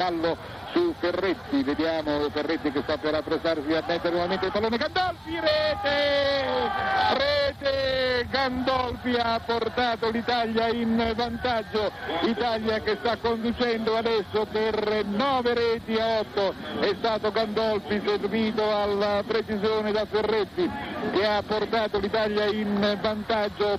fallo su Ferretti, vediamo Ferretti che sta per appressarsi a mettere nuovamente il pallone, Gandolfi, rete! Rete! Gandolfi ha portato l'Italia in vantaggio, Italia che sta conducendo adesso per 9 reti a 8, è stato Gandolfi servito alla precisione da Ferretti che ha portato l'Italia in vantaggio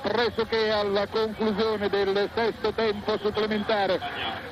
pressoché alla conclusione del sesto tempo supplementare.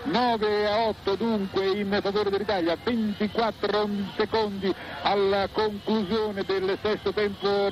9 a 8 dunque in favore dell'Italia, 24 secondi alla conclusione del sesto tempo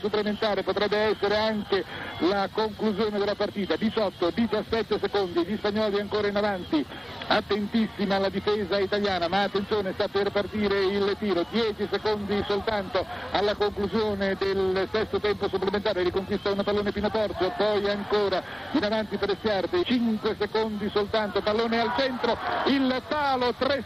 supplementare, potrebbe essere anche la conclusione della partita, 18-17 secondi, gli spagnoli ancora in avanti, attentissima la difesa italiana, ma attenzione sta per partire il tiro, 10 secondi soltanto alla conclusione del sesto tempo supplementare, riconquista una pallone Pino Porcio, poi ancora in avanti per Estiarte, 5 secondi soltanto, pallone al centro, il palo, 3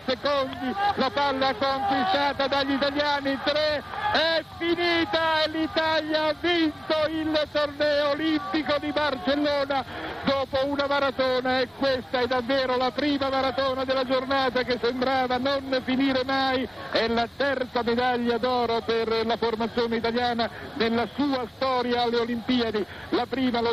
secondi, la palla conquistata dagli italiani, 3, è finita l'Italia ha vinto il torneo olimpico di Barcellona dopo una maratona e questa è davvero la prima maratona della giornata che sembrava non finire mai, è la terza medaglia d'oro per la formazione italiana nella sua storia alle Olimpiadi, la prima lo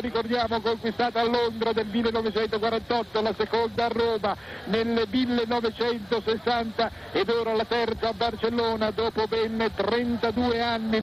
ricordiamo conquistata a Londra nel 1948, la seconda a Roma nel 1960 ed ora la terza a Barcellona dopo ben 32 anni.